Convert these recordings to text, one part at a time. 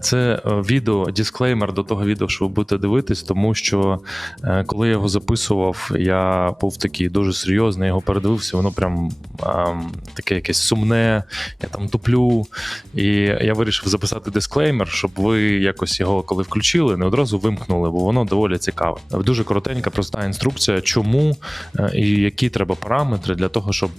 Це е, відео, дисклеймер до того відео, що ви будете дивитись, тому що е, коли я його записував, я був такий дуже серйозний, його передивився, воно прям ем, таке якесь сумне, я там туплю. І я вирішив записати дисклеймер, щоб ви якось його, коли включили, не одразу вимкнули, бо воно доволі цікаве. Дуже коротенька, проста інструкція, чому е, і які треба параметри для того, щоб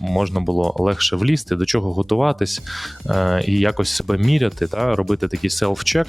можна було легше влізти, до чого готуватись і якось себе міряти, та робити такий селф-чек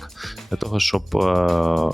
для того, щоб е,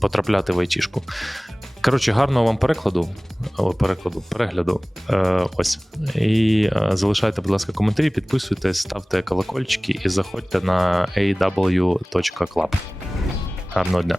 потрапляти в айтішку. Коротше, гарного вам перекладу, перекладу, перегляду. Е, ось. І е, залишайте, будь ласка, коментарі, підписуйтесь, ставте колокольчики і заходьте на aw.club. Гарного дня.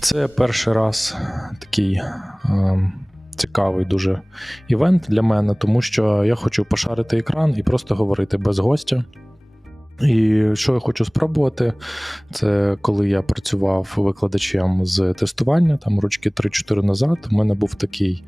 Це перший раз такий ем, цікавий дуже івент для мене, тому що я хочу пошарити екран і просто говорити без гостя. І що я хочу спробувати, це коли я працював викладачем з тестування, там рочки 3-4 назад, у мене був такий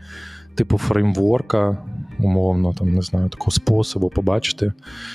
типу фреймворка, умовно, там не знаю, такого способу побачити,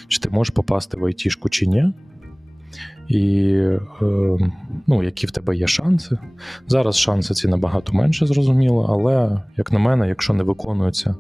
чи ти можеш попасти в айтішку чи ні. І е, ну, які в тебе є шанси. Зараз шанси ці набагато менше, зрозуміло, але, як на мене, якщо не виконується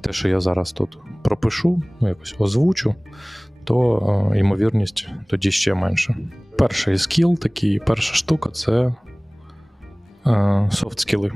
те, що я зараз тут пропишу, ну якось озвучу, то е, ймовірність тоді ще менше. Перший скіл, такий, перша штука це софт скіли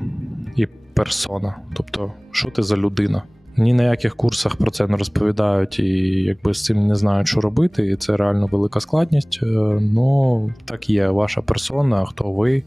і персона. Тобто, що ти за людина. Ні на яких курсах про це не розповідають, і якби з цим не знають, що робити, і це реально велика складність. Е, Ну так є. Ваша персона, хто ви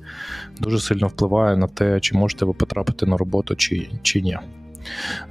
дуже сильно впливає на те, чи можете ви потрапити на роботу, чи, чи ні.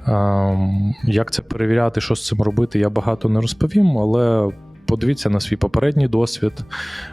Ем, Як це перевіряти, що з цим робити, я багато не розповім, але подивіться на свій попередній досвід.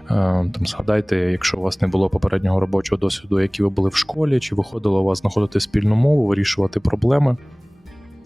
Ем, Там згадайте, якщо у вас не було попереднього робочого досвіду, які ви були в школі, чи виходило у вас знаходити спільну мову, вирішувати проблеми.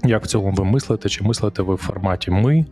Як в цілому ви мислите, чи мислите ви в форматі ми,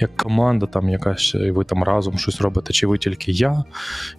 як команда, там якась, і ви там разом щось робите, чи ви тільки я.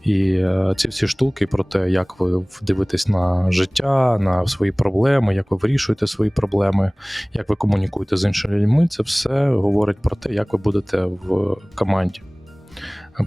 І е, ці всі штуки про те, як ви дивитесь на життя, на свої проблеми, як ви вирішуєте свої проблеми, як ви комунікуєте з іншими людьми, це все говорить про те, як ви будете в команді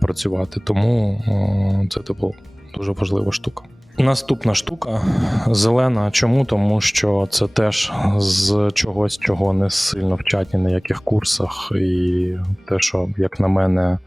працювати. Тому е, це типу дуже важлива штука. Наступна штука зелена. Чому? Тому що це теж з чогось, чого не сильно вчать ні на яких курсах, і те, що, як на мене,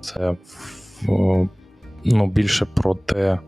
це ну, більше про те,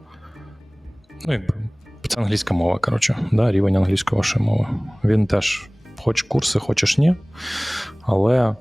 ну, якби це англійська мова, коротше, да, рівень англійської вашої мови. Він теж, хоч курси, хочеш ні, але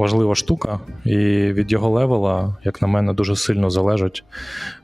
важлива штука, і від його левела, як на мене, дуже сильно залежить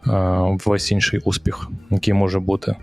е, весь інший успіх, який може бути.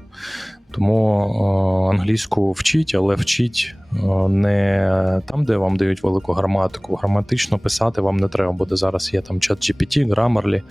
Тому е, англійську вчіть, але вчіть е, не там, де вам дають велику граматику. Граматично писати вам не треба буде. Зараз є там чат GPT, Grammarly,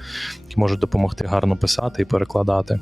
які можуть допомогти гарно писати і перекладати.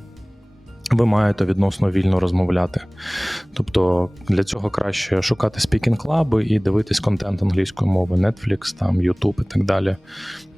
Ви маєте відносно вільно розмовляти. Тобто для цього краще шукати спікінг-клаби і дивитись контент англійської мови, Netflix, там, YouTube і так далі,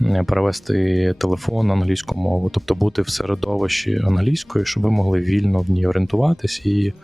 Е, перевести телефон на англійську мову, тобто бути в середовищі англійської, щоб ви могли вільно в ній орієнтуватись і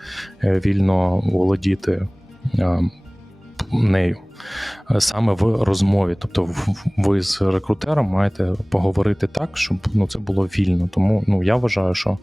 е, вільно володіти е, нею. Саме в розмові, тобто ви з рекрутером маєте поговорити так, щоб ну, це було вільно. Тому ну, я вважаю, що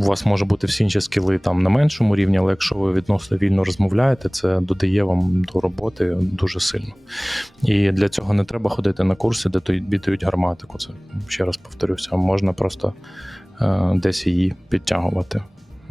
у вас може бути всі інші скіли там на меншому рівні, але якщо ви відносно вільно розмовляєте, це додає вам до роботи дуже сильно. І для цього не треба ходити на курси, де тобі дають граматику. Це ще раз повторюся, можна просто е, десь її підтягувати.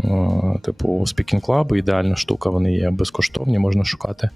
Е, Типу, Club, ідеальна штука, вони є безкоштовні, можна шукати.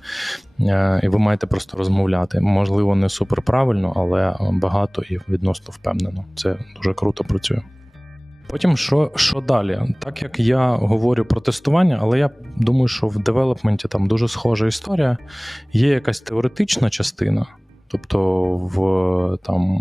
Е, І ви маєте просто розмовляти. Можливо, не супер правильно, але багато і відносно впевнено. Це дуже круто працює. Потім, що, що далі? Так як я говорю про тестування, але я думаю, що в девелопменті там дуже схожа історія. Є якась теоретична частина, тобто в там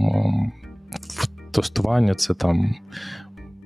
в тестуванні це там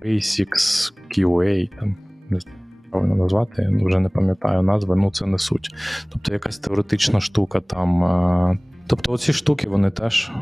Basics, QA, там не знаю, правильно назвати, вже не пам'ятаю назви, ну це не суть. Тобто якась теоретична штука там. е, Тобто, оці штуки вони теж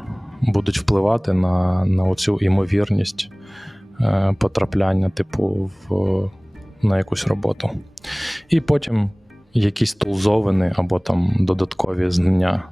будуть впливати на, на оцю імовірність потрапляння, типу, в, на якусь роботу. І потім якісь тулзовини або там додаткові знання.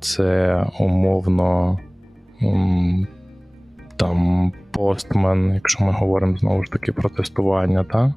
Це умовно там постмен, якщо ми говоримо знову ж таки про тестування, та?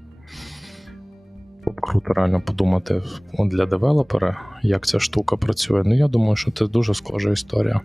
Круто реально подумати для девелопера, як ця штука працює. Ну, я думаю, що це дуже схожа історія.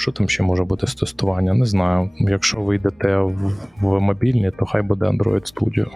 Що там ще може бути з тестування? Не знаю. Якщо ви йдете в, в мобільні, то хай буде Android Studio.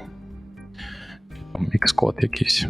Там Xcode якийсь.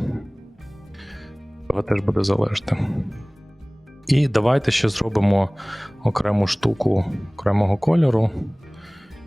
Цього теж буде залежати. І давайте ще зробимо окрему штуку окремого кольору.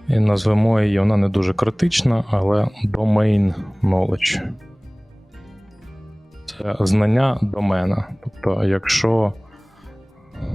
І назвемо її, вона не дуже критична, але Domain Knowledge. Це знання домена. Тобто, якщо.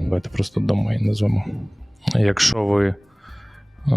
Давайте просто domain назвемо. Якщо ви, е,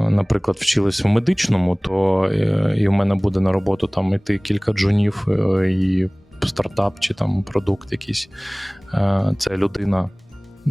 наприклад, вчились в медичному, то е, і в мене буде на роботу там іти кілька джунів е, і стартап чи там продукт якийсь. Це людина,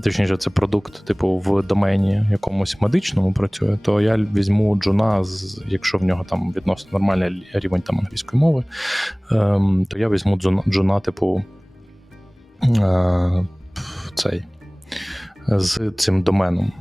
точніше, це продукт, типу, в домені якомусь медичному працює, то я візьму джуна, якщо в нього там відносно нормальний рівень там англійської мови, ем, то я візьму джуна, джуна типу, е, цей. З цим доменом,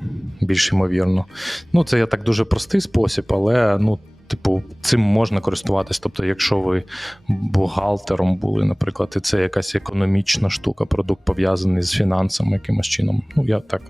більш ймовірно. Ну, це я так дуже простий спосіб, але ну, типу, цим можна користуватись. Тобто, якщо ви бухгалтером були, наприклад, і це якась економічна штука, продукт пов'язаний з фінансами якимось чином. Ну, я так,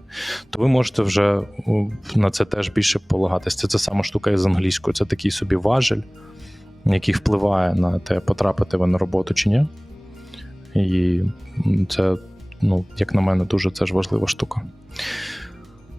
то ви можете вже на це теж більше полагатись. Це та сама штука і з англійською. Це такий собі важель, який впливає на те, потрапити ви на роботу чи ні. І це, ну, як на мене, дуже це ж важлива штука.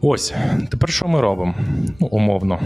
Ось, тепер що ми робимо? Ну, умовно.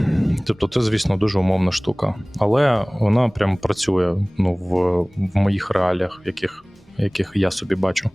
Тобто, це, звісно, дуже умовна штука. Але вона прям працює ну, в, в моїх реаліях, яких, яких я собі бачу.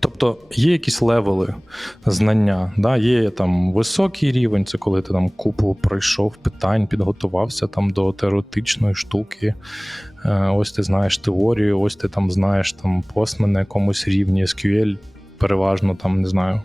Тобто є якісь левели знання, да? є там високий рівень, це коли ти там купу пройшов питань, підготувався там до теоретичної штуки. Е, Ось ти знаєш теорію, ось ти там знаєш там постмен на якомусь рівні, SQL переважно там не знаю.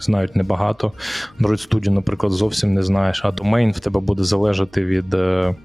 Знають небагато. Android Studio, наприклад, зовсім не знаєш, а домейн в тебе буде залежати від, е,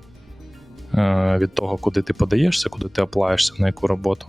е, від того, куди ти подаєшся, куди ти аплаєшся, на яку роботу.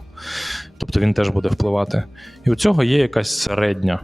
Тобто він теж буде впливати. І у цього є якась середня.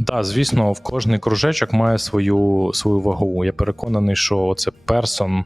Да, звісно, в кожний кружечок має свою свою вагу. Я переконаний, що це person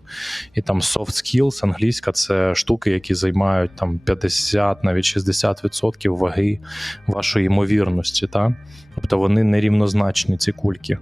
і там soft skills, англійська це штуки, які займають там 50, навіть 60% ваги вашої ймовірності. Та? Тобто вони нерівнозначні, ці кульки.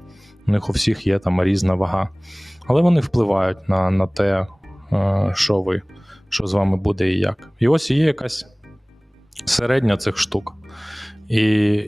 У них у всіх є там різна вага. Але вони впливають на, на те, е, що ви, що з вами буде і як. І ось є якась середня цих штук. І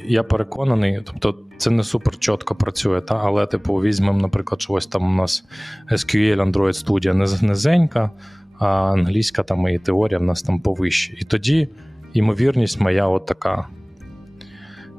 я переконаний, тобто це не супер чітко працює, та? але, типу, візьмемо, наприклад, що ось там у нас SQL Android Studio не- низенька, а англійська там і теорія в нас там повище. І тоді ймовірність моя от така.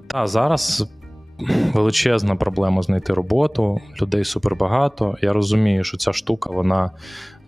Та зараз величезна проблема знайти роботу, людей супер багато. Я розумію, що ця штука, вона.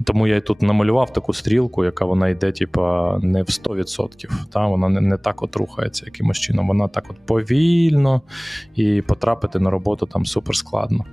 Тому я й тут намалював таку стрілку, яка вона йде, типа, не в 100%. Та? Вона не, не так от рухається якимось чином. Вона так от повільно і потрапити на роботу там супер складно.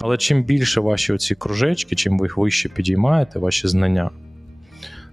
Але чим більше ваші оці кружечки, чим ви їх вище підіймаєте, ваші знання,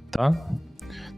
та?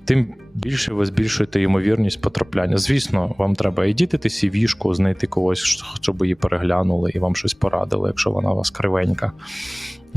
Тим більше ви збільшуєте ймовірність потрапляння. Звісно, вам треба едітити CV-шку, знайти когось, щоб її переглянули і вам щось порадили, якщо вона у вас кривенька.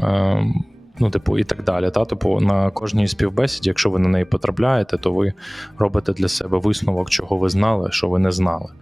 Ем, Ну, типу, і так далі. Та? Типу, на кожній співбесіді, якщо ви на неї потрапляєте, то ви робите для себе висновок, чого ви знали, що ви не знали.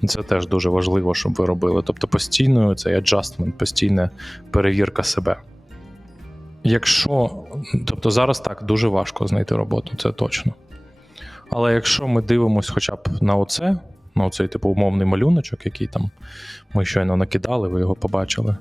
І Це теж дуже важливо, щоб ви робили. Тобто постійною цей adjustment, постійна перевірка себе. Якщо, тобто зараз так дуже важко знайти роботу, це точно. Але якщо ми дивимося хоча б на оце, на оцей типу умовний малюночок, який там ми щойно накидали, ви його побачили,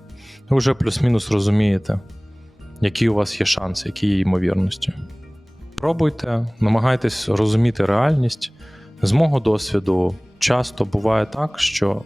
ви вже плюс-мінус розумієте, які у вас є шанси, які є ймовірності. Пробуйте, намагайтесь розуміти реальність. З мого досвіду, часто буває так, що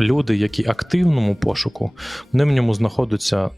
люди, які активному пошуку, вони в ньому знаходяться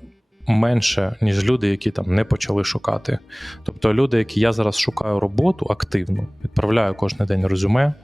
менше, ніж люди, які там не почали шукати. Тобто люди, які я зараз шукаю роботу активно, відправляю кожен день резюме.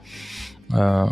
Е,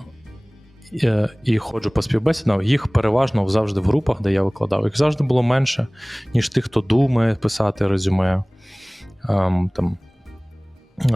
і- і ходжу по співбесідам, їх переважно завжди в групах, де я викладав. Їх завжди було менше, ніж тих, хто думає писати резюме. Ем, там,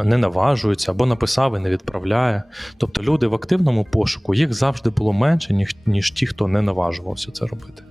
не наважується або написав і не відправляє. Тобто люди в активному пошуку їх завжди було менше, ніж, ніж ті, хто не наважувався це робити.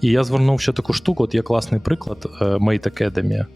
І я звернув ще таку штуку, от є класний приклад е, Mate Academy.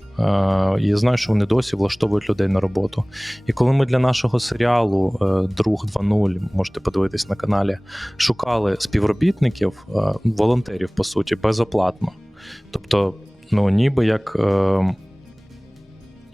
Е, я знаю, що вони досі влаштовують людей на роботу. І коли ми для нашого серіалу е, Друг 2.0, можете подивитись на каналі, шукали співробітників, волонтерів, по суті, безоплатно. Тобто, ну ніби як.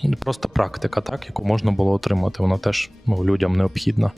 Е, Просто практика, так, яку можна було отримати, вона теж ну, людям необхідна.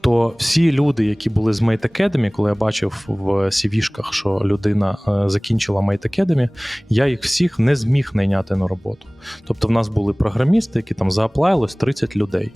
То всі люди, які були з Mate Academy, коли я бачив в CV-шках, що людина е, закінчила Mate Academy, я їх всіх не зміг найняти на роботу. Тобто, в нас були програмісти, які там зааплаїлось 30 людей.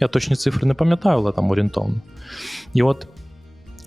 Я точні цифри не пам'ятаю, але там орієнтовно. І от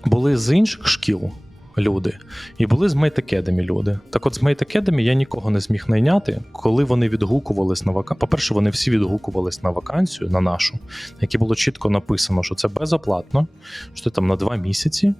були з інших шкіл люди, і були з Mate Academy люди. Так от з Mate Academy я нікого не зміг найняти, коли вони відгукувались на вакансію. По-перше, вони всі відгукувались на вакансію, на нашу, на якій було чітко написано, що це безоплатно, що там на два місяці,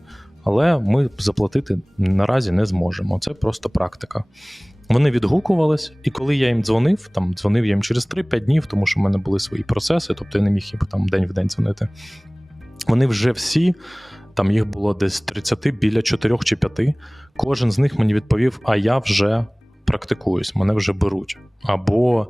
але ми заплатити наразі не зможемо. Це просто практика. Вони відгукувались, і коли я їм дзвонив, там дзвонив я їм через 3-5 днів, тому що в мене були свої процеси, тобто я не міг їм там день в день дзвонити. Вони вже всі, там їх було десь 30 біля 4 чи 5. Кожен з них мені відповів: а я вже практикуюсь, мене вже беруть. Або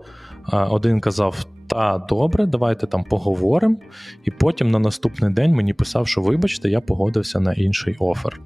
один казав: Та добре, давайте там поговоримо. І потім на наступний день мені писав, що вибачте, я погодився на інший офер.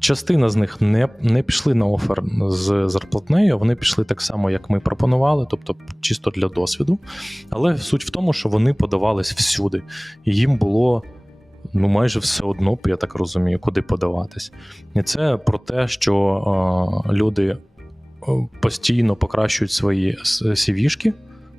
Частина з них не, не пішли на офер з зарплатнею, вони пішли так само, як ми пропонували, тобто чисто для досвіду. Але суть в тому, що вони подавались всюди, і їм було ну майже все одно, я так розумію, куди подаватись. І це про те, що е, люди постійно покращують свої CV-шки,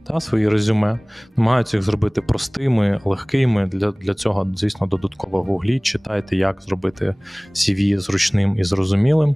та свої резюме, намагаються їх зробити простими, легкими. Для для цього, звісно, додатково гугліть, читайте, як зробити CV зручним і зрозумілим.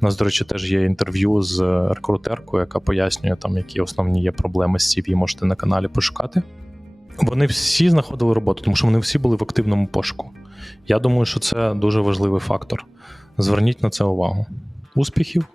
У нас, до речі, теж є інтерв'ю з рекрутеркою, яка пояснює, там, які основні є проблеми з CV, можете на каналі пошукати. Вони всі знаходили роботу, тому що вони всі були в активному пошуку. Я думаю, що це дуже важливий фактор. Зверніть на це увагу. Успіхів!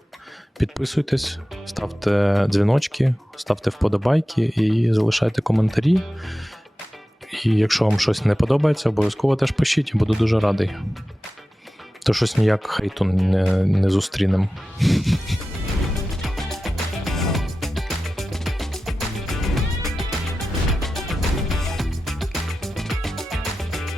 Підписуйтесь, ставте дзвіночки, ставте вподобайки і залишайте коментарі. І якщо вам щось не подобається, обов'язково теж пишіть, буду дуже радий. То щось ніяк хейту не, не зустрінемо.